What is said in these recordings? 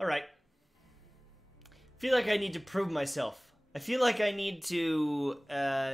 All right. I feel like I need to prove myself. I feel like I need to uh,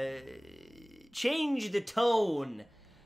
change the tone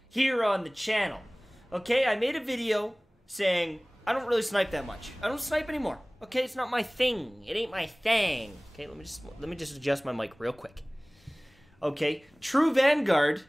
here on the channel. Okay, I made a video saying I don't really snipe that much. I don't snipe anymore. Okay, it's not my thing. It ain't my thing. Okay, let me just let me just adjust my mic real quick. Okay, True Vanguard,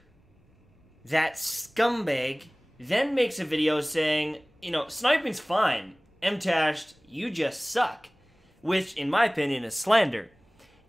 that scumbag, then makes a video saying, you know, sniping's fine. MTashed, you just suck. Which, in my opinion, is slander.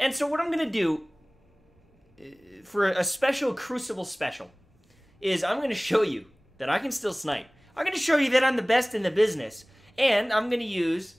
And so, what I'm gonna do uh, for a special Crucible special is I'm gonna show you that I can still snipe. I'm gonna show you that I'm the best in the business, and I'm gonna use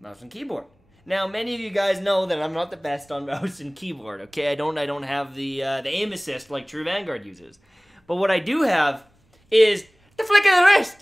mouse and keyboard. Now, many of you guys know that I'm not the best on mouse and keyboard. Okay, I don't I don't have the uh, the aim assist like True Vanguard uses, but what I do have is the flick of the wrist.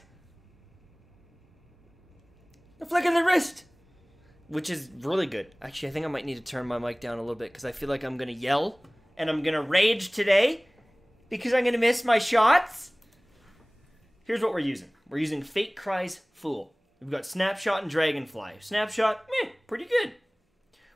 Flick of the wrist, which is really good. Actually, I think I might need to turn my mic down a little bit because I feel like I'm gonna yell and I'm gonna rage today because I'm gonna miss my shots. Here's what we're using. We're using Fate Cries Fool. We've got Snapshot and Dragonfly. Snapshot, meh, pretty good.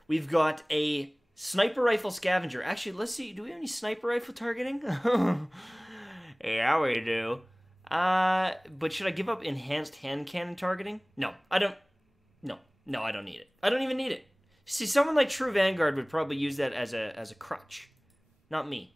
We've got a Sniper Rifle Scavenger. Actually, let's see. Do we have any Sniper Rifle targeting? yeah, we do. Uh, but should I give up Enhanced Hand Cannon targeting? No, I don't. No, no, I don't need it. I don't even need it. See, someone like True Vanguard would probably use that as a as a crutch. Not me.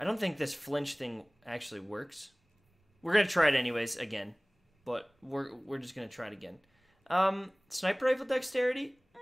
I don't think this flinch thing actually works. We're gonna try it anyways again, but we're we're just gonna try it again. Um, sniper rifle dexterity. Mm,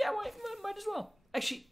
yeah, might, might as well. Actually,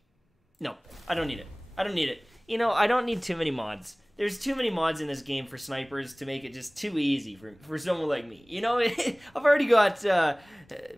no, I don't need it. I don't need it. You know, I don't need too many mods. There's too many mods in this game for snipers to make it just too easy for, for someone like me. You know, I've already got uh,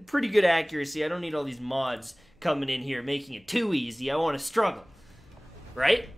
pretty good accuracy. I don't need all these mods coming in here making it too easy. I want to struggle. Right?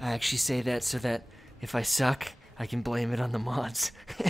I actually say that so that if I suck, I can blame it on the mods.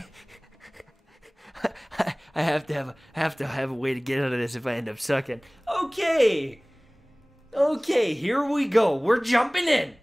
I have to have a, have to have a way to get out of this if I end up sucking. Okay. Okay, here we go. We're jumping in.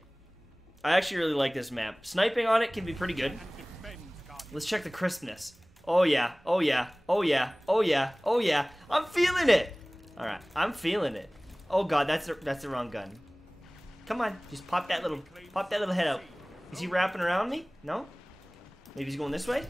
I actually really like this map. Sniping on it can be pretty good. Let's check the crispness. Oh yeah, oh yeah, oh yeah, oh yeah, oh yeah. I'm feeling it. All right, I'm feeling it. Oh god, that's the, that's the wrong gun. Come on, just pop that little pop that little head out. Is he wrapping around me? No? Maybe he's going this way?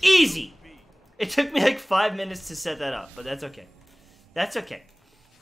Easy! It took me like five minutes to set that up, but that's okay. That's okay.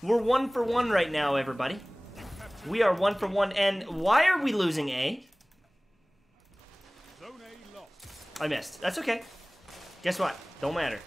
We're one for one right now, everybody. We are one for one, and why are we losing A? I missed. That's okay. Guess what? Don't matter.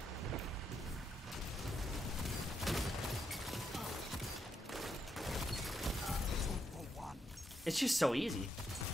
It's just so easy.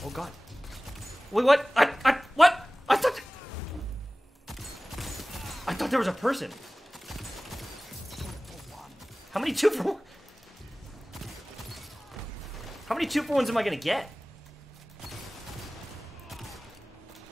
Oh god. Wait, what? I, I, what? I thought... I thought there was a person. How many two for one? How many two for ones am I gonna get?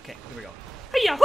Okay, here we go. Hey yahoo!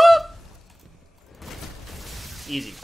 Easy.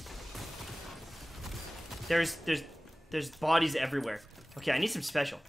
There's there's there's bodies everywhere. Okay, I need some special.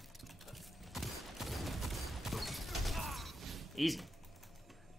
Easy.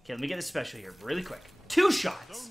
Okay, let me get this special here really quick. Two shots.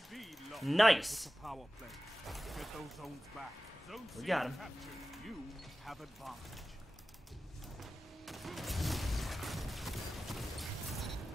Nice. We got him.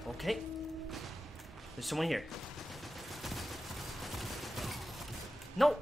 Okay. There's someone here. No.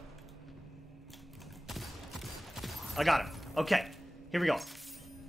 I got him. Okay. Here we go.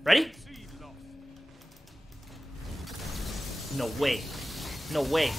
Ready? No way. No way.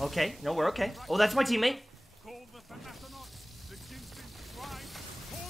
Okay. No, we're okay. Oh, that's my teammate.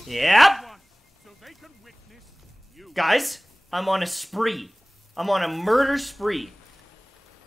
Yep. Guys, I'm on a spree. I'm on a murder spree.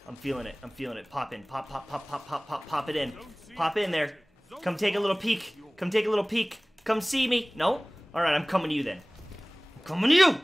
I'm feeling it. I'm feeling it. Pop in. Pop, pop, pop, pop, pop, pop, pop it in. Pop in there. Come take a little peek. Come take a little peek. Come see me. No? Alright, I'm coming to you then. I'm coming to you!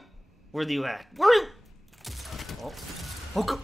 Where are you at? Where are you? Oh. Oh, God.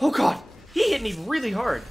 Oh, God. He hit me really hard.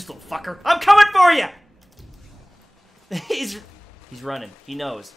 This little fucker. I'm coming for you! he's, he's running. He knows.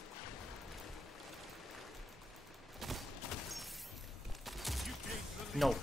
No.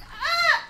Ah!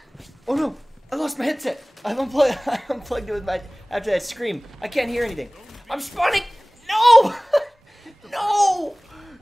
Oh no! I lost my headset. I've unplugged. I unplugged it with my after that scream. I can't hear anything. I'm spawning. No! no!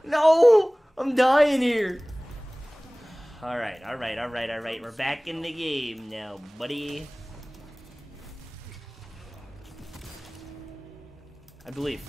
No! I'm dying here. All right, all right, all right, all right. We're back in the game now, buddy. I believe.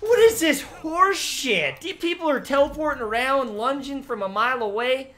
What is this horseshit? These people are teleporting around, lunging from a mile away.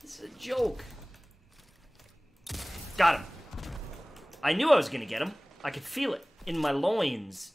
This is a joke. Got him. I knew I was gonna get him. I could feel it in my loins.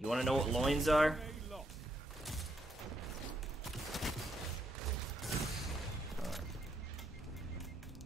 You wanna know what loins are?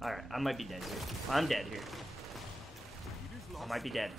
Alright, I might be dead here. I'm dead here. I might be dead.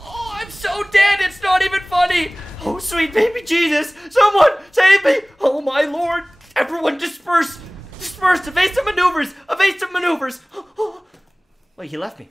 Oh, I'm so dead, it's not even funny! Oh, sweet baby Jesus! Someone save me! Oh, my lord! Everyone disperse! Disperse! Evasive maneuvers! Evasive maneuvers! Wait, he left me.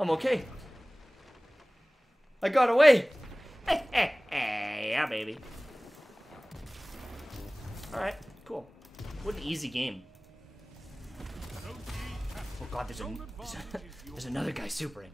I'm okay. I got away! yeah, baby. Alright, cool. What an easy game. Oh god, there's, a, there's, a, there's another guy supering.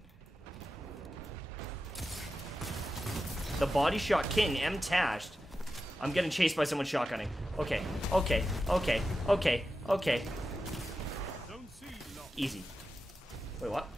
The body shot king, MTashed. I'm getting chased by someone shotgunning. Okay, okay, okay, okay, okay. Easy. Wait, what?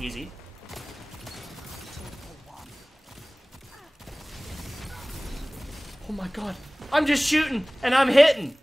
Easy. Oh my god. I'm just shooting and I'm hitting.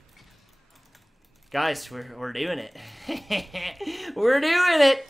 Guys, we're, we're doing it. we're doing it.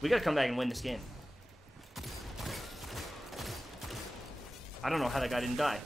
We gotta come back and win this game. I don't know how that guy didn't die.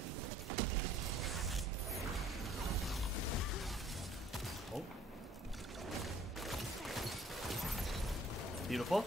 Oh. Beautiful.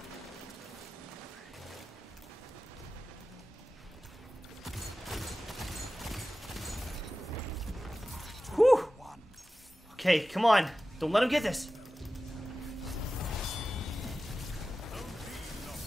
Okay, come on. Don't let him get this.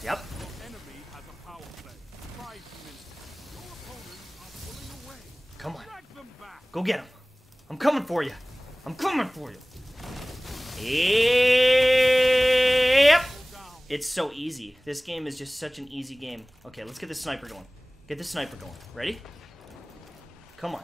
Yep. Come on. Go get him. I'm coming for you. I'm coming for you. Yep. It's so easy. This game is just such an easy game. Okay, let's get the sniper going. Get the sniper going. Ready? Come on.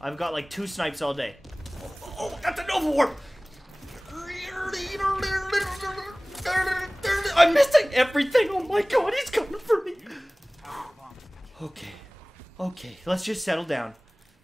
I've got like two snipes all day. Oh, that's Nova Warp! I'm missing everything! Oh my god, he's coming for me! Okay. Okay, let's just settle down.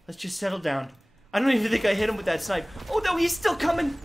Let's just settle down. I don't even think I hit him with that snipe. Oh no, he's still coming!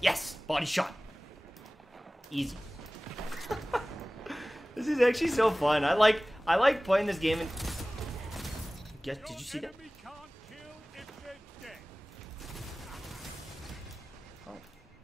Yes! Body shot. Easy. this is actually so fun. I like I like playing this game and Guess, did you see that?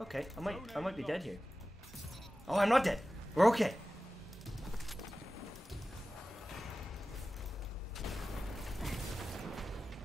Okay. I might I might be dead here. Oh, I'm not dead. We're okay.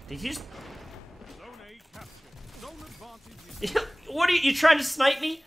Did you just... what are you, you trying to snipe me?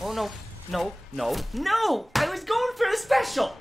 Oh no, no, no, no! I was going for the special!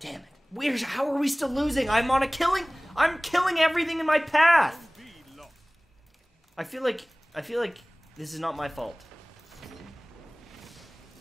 Damn it. Where's, how are we still losing? I'm on a killing, I'm killing everything in my path! I feel like, I feel like this is not my fault.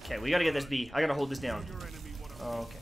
Okay, we gotta get this B. I gotta hold this down. Okay.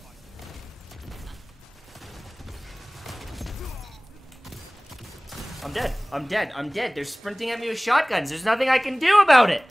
I'm dead. I'm dead. I'm dead. They're sprinting at me with shotguns. There's nothing I can do about it.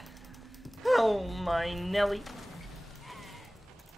Oh, my Nelly.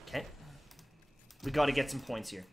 Okay. We gotta get some points here.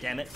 Damn it.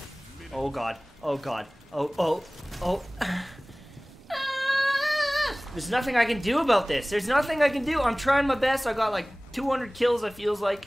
Oh god. Oh god. Oh, oh, oh. There's nothing I can do about this. There's nothing I can do. I'm trying my best. I got like 200 kills, it feels like.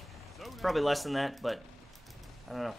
Probably less than that, but I don't know.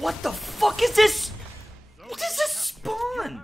What the fuck is this? What is this spawn?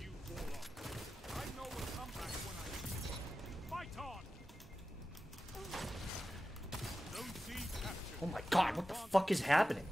You, Warlock. I know we'll come back when I see it. Fight on! Oh my god, what the fuck is happening?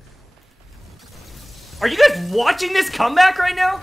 Are you guys watching this comeback right now?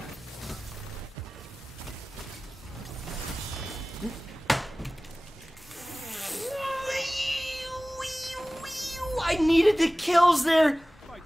I needed the kills there.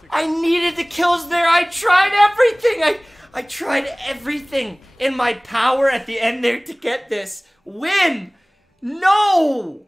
I needed the kills there. I tried everything. I I tried everything in my power at the end there to get this win. No.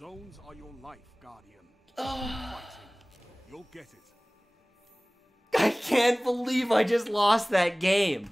Zones are your life, Guardian. Ah. Fighting. You'll get it. I can't believe I just lost that game.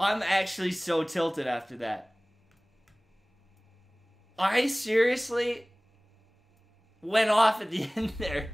I'm actually so tilted after that. I seriously went off at the end there.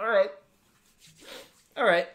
Pissed off. Alright. Alright.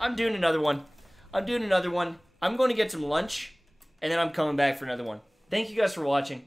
I'm doing another one. I'm doing another one. I'm going to get some lunch, and then I'm coming back for another one. Thank you guys for watching.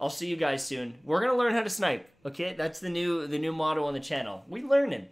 I'll see you guys soon. We're gonna learn how to snipe. Okay, that's the new the new motto on the channel. We learning.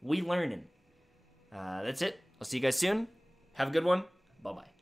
We learning. Uh, that's it. I'll see you guys soon. Have a good one. Bye bye.